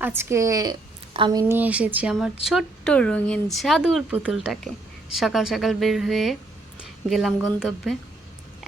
আজকে আমি নিয়ে এসেছি আমার ছোট্ট রঙিন জাদুর পুতুলটাকে। সকাল সকাল বের হয়ে গেলাম গন্তব্যে,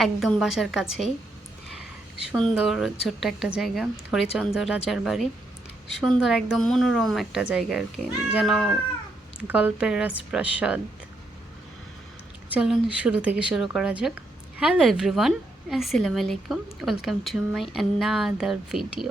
একদম বাসার কাছেই। সুন্দর, ছোট্ট একটা জায়গা, হরিচন্দ্র রাজার বাড়ি। সুন্দর, একদম মনোরম একটা জায়গা আর কি, যেন গল্পের রাজপ্রাসাদ। চলুন, শুরু থেকে শুরু করা যাক। হ্যালো এভরিওয়ান আসসালামু আলাইকুম welcome to my another video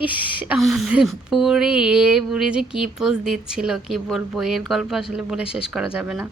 is, আমাদের বুড়ি, এ বুড়ি যে কী পোজ দিচ্ছিল, কি বলব? এর গল্প আসলে বলে শেষ করা যাবে না।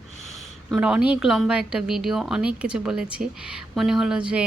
আমরা অনেক লম্বা একটা ভিডিও, অনেক কিছু বলেছি। মনে হলো যে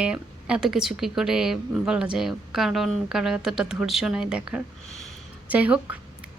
এত কিছু কি করে বলা যায়? কারণ কারও এতটা ধৈর্য নাই দেখার। যাই হোক,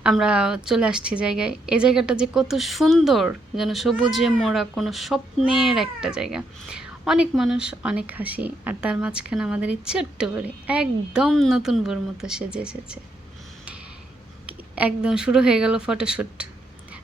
আমরা চলে আসছি জায়গায়। এই জায়গাটা যে কত সুন্দর, যেন সবুজে মোড়া কোনো স্বপ্নের একটা জায়গা। অনেক মানুষ, অনেক হাসি, আর তার মাঝখানে আমাদের এই ছোট্ট করে একদম নতুন বোর মতো সেজে এসেছে। একদম শুরু হয়ে গেল ফটোশ্যুট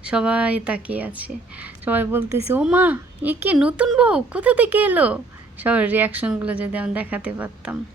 সবাই তাকিয়ে আছে। সবাই বলতেছে, ও মা, এ কে নতুন বউ? কোথা থেকে এলো? সবার রিয়াকশনগুলো যদি আমি দেখাতে পারতাম,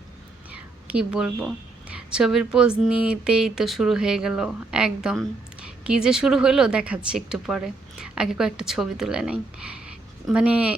কি বলব? ছবির পোজ নিতেই তো শুরু হয়ে গেল, একদম। কি যে শুরু হইল দেখাচ্ছি একটু পরে। আগে কয়েকটা ছবি তুলে নেই। মানে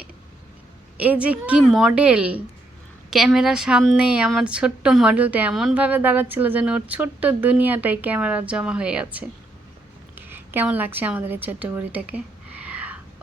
এই যে কি মডেল ক্যামেরার সামনে আমার ছোট্ট মডেলটা এমনভাবে দাঁড়াচ্ছিল যেন ওর ছোট্ট দুনিয়াটাই ক্যামেরার জমা হয়ে গেছে। কেমন লাগছে আমাদের এই ছোট্ট বুড়িটাকে?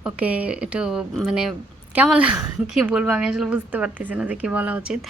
ওকে একটু মানে কেমন কি বলব আমি আসলে বুঝতে পারতেছি না যে কি বলা উচিত।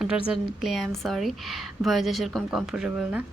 Unfortunately I am sorry. ভয়েসে সেরকম কমফোর্টেবল না।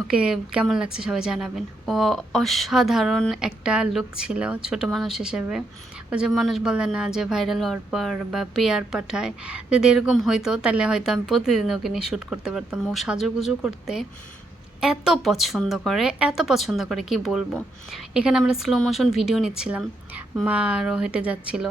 ওকে কেমন লাগছে সবাই জানাবেন। ও অসাধারণ একটা লুক ছিল, ছোট মানুষ হিসেবে। ও যে মানুষ বলে না যে ভাইরাল হওয়ার পর বা প্রেয়ার পাঠায়। যদি এরকম হইতো, তাহলে হয়তো আমি প্রতিদিন ওকে নিয়ে শ্যুট করতে পারতাম। ও সাজুগুজু করতে এত পছন্দ করে, এত পছন্দ করে, কি বলব? এখানে আমরা স্লো মোশন ভিডিও নিচ্ছিলাম। মা আরও হেঁটে যাচ্ছিল।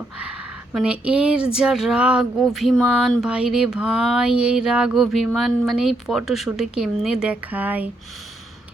মানে এর যা রাগ, অভিমান, ভাইরে ভাই, এই রাগ, অভিমান মানে এই ফটোশ্যুটে কেমনে দেখায়?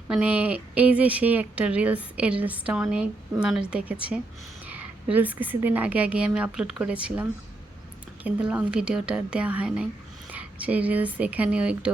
মানে এই যে সেই একটা রিলস এই রিলসটা অনেক মানুষ দেখেছে। রিলস কিছুদিন আগে আগে আমি আপলোড করেছিলাম, কিন্তু লং ভিডিওটা দেওয়া হয় নাই। সেই রিলস এখানেও একটু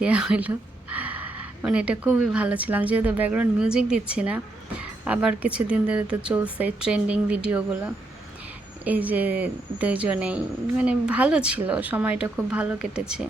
দেওয়া হলো মানে এটা খুবই ভালো ছিলাম যেহেতু ব্যাকগ্রাউন্ড মিউজিক দিচ্ছি না, আবার কিছুদিন ধরে তো চলছে ট্রেন্ডিং ভিডিওগুলো এই যে দুইজনেই মানে ভালো ছিল, সময়টা খুব ভালো কেটেছে।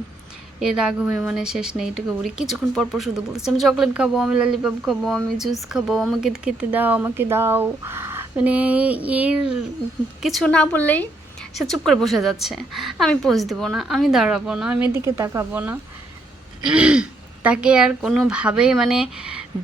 এর রাঘবে মানে শেষ নেই, এটুকু বুড়ি কিছুক্ষণ পর পর শুধু বলছে, আমি চকলেট খাব, আমি ললিপপ খাব, আমি জুস খাব, আমাকে খেতে দাও, আমাকে দাও। মানে এর কিছু না বললেই সে চুপ করে বসে যাচ্ছে। আমি পোজ দেবো না, আমি দাঁড়াবো না, আমি এদিকে তাকাবো না। তাকে আর কোনোভাবেই মানে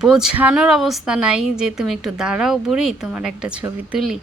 বোঝানোর অবস্থা নাই যে, তুমি একটু দাঁড়াও বুড়ি, তোমার একটা ছবি তুলি।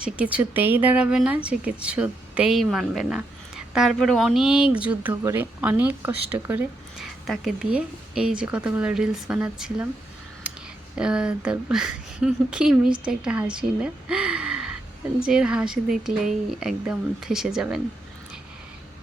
সে কিছুতেই দাঁড়াবে না, সে কিছুতেই মানবে না। তারপরে অনেক যুদ্ধ করে, অনেক কষ্ট করে তাকে দিয়ে এই যে কতগুলো রিলস বানাচ্ছিলাম তারপর কি মিষ্টি একটা হাসি না? যে হাসি দেখলেই একদম ফেসে যাবেন।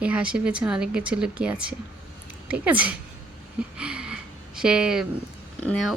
এই হাসির পেছনে অনেক কিছু লুকিয়ে আছে, ঠিক আছে? সে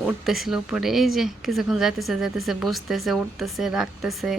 উঠতেছিল উপরে। এই যে কিছুক্ষণ যাইতেছে যাইতেছে, বসতেছে, উঠতেছে, রাখতেছে।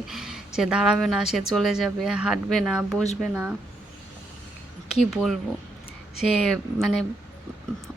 সে দাঁড়াবে না, সে চলে যাবে, হাঁটবে না, বসবে না। কি বলব? সে মানে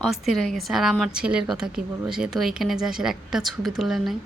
অস্থির হয়ে গেছে। আর আমার ছেলের কথা কি বলব? সে তো এখানে যা সে একটা ছবি তোলে নাই।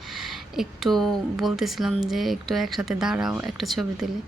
একটু বলতেছিলাম যে, একটু একসাথে দাঁড়াও, একটা ছবি তুলি।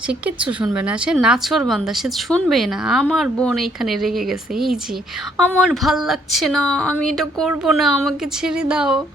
সে কিচ্ছু শুনবে না। সে নাচর বান্দা, সে শুনবেই না। আমার বোন এইখানে রেগে গেছে। এই যে, আমার ভালো লাগছে না। আমি এটা করব না। আমাকে ছেড়ে দাও।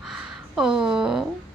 ও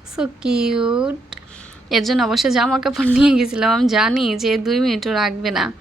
সো কিউট এর জন্য অবশ্যই জামা কাপড় নিয়ে গেছিলাম। আমি জানি যে, দুই মিনিটও রাখবে না।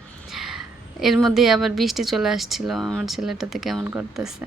এর মধ্যে আবার বৃষ্টি চলে আসছিল, আমার ছেলেটাতে কেমন করতেছে?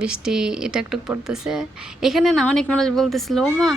বৃষ্টি এটা একটু পড়তেছে। এখানে না অনেক মানুষ বলতেছিল, ও মা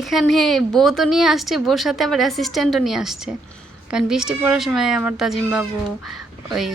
এখানে বউ তো নিয়ে আসছে, বউর সাথে আবার অ্যাসিস্ট্যান্টও নিয়ে আসছে। কারণ বৃষ্টি পড়ার সময় আমার তাজিম বাবু ওই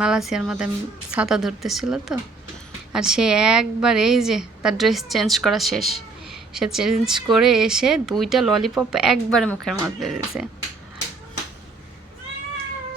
মালয়েশিয়ার মাথায় ছাতা ধরতেছিল তো। আর সে একবার এই যে তার ড্রেস চেঞ্জ করা শেষ। সে চেঞ্জ করে এসে দুইটা ললিপপ একবারে মুখের মধ্যে দিয়েছে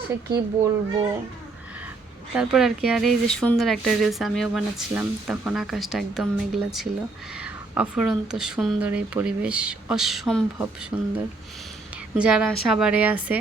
সে কি বলব? তারপর আর কি, আর এই যে সুন্দর একটা রিলস আমিও বানাচ্ছিলাম, তখন আকাশটা একদম মেঘলা ছিল। অফুরন্ত সুন্দর এই পরিবেশ, অসম্ভব সুন্দর। যারা সাভারে আছে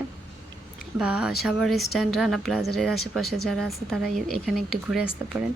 বা সাভার স্ট্যান্ড, রানা প্লাজারের আশেপাশে যারা আছে, তারা এখানে একটু ঘুরে আসতে পারেন।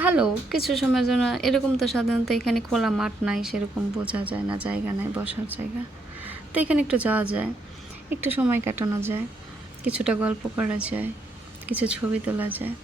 ভালো, কিছু সময়ের জন্য, এরকম তো সাধারণত এখানে খোলা মাঠ নাই, সেরকম বোঝা যায় না, জায়গা নাই, বসার জায়গা। তো এখানে একটু যাওয়া যায়, একটু সময় কাটানো যায়। কিছুটা গল্প করা যায়, কিছু ছবি তোলা যায়।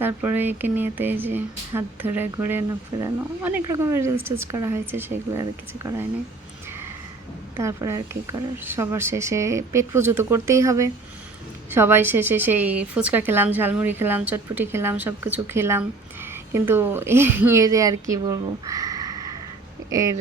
তারপরে একে নিয়ে তো এই যে হাত ধরে ঘোরানো ফেরানো, অনেক রকমের রিলস টিলস করা হয়েছে, সেগুলো আর কিছু করা হয়নি। তারপরে আর কি করার? সবার শেষে পেট পুজো তো করতেই হবে। সবাই শেষে সেই ফুচকা খেলাম, ঝালমুড়ি খেলাম, চটপটি খেলাম সব কিছু খেলাম। কিন্তু এর আর কি বলব, এর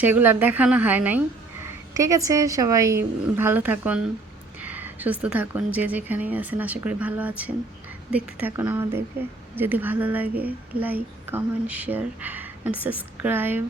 সেগুলো আর দেখানো হয় নাই। ঠিক আছে, সবাই ভালো থাকুন। সুস্থ থাকুন, যে যেখানে আছেন, আশা করি ভালো আছেন। দেখতে থাকুন আমাদেরকে। যদি ভালো লাগে like comment share and subscribe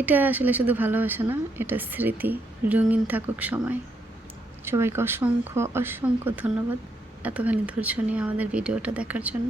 এটা আসলে শুধু ভালোবাসা না, এটা স্মৃতি, রঙিন থাকুক সময়। সবাইকে অসংখ্য অসংখ্য ধন্যবাদ এতখানি ধৈর্য নিয়ে আমাদের ভিডিওটা দেখার জন্য।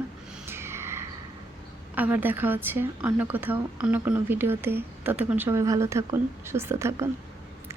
আবার দেখা হচ্ছে অন্য কোথাও, অন্য কোনো ভিডিওতে। ততক্ষণ সবাই ভালো থাকুন, সুস্থ থাকুন।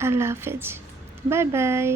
আল্লাহ হাফেজ। Bye bye.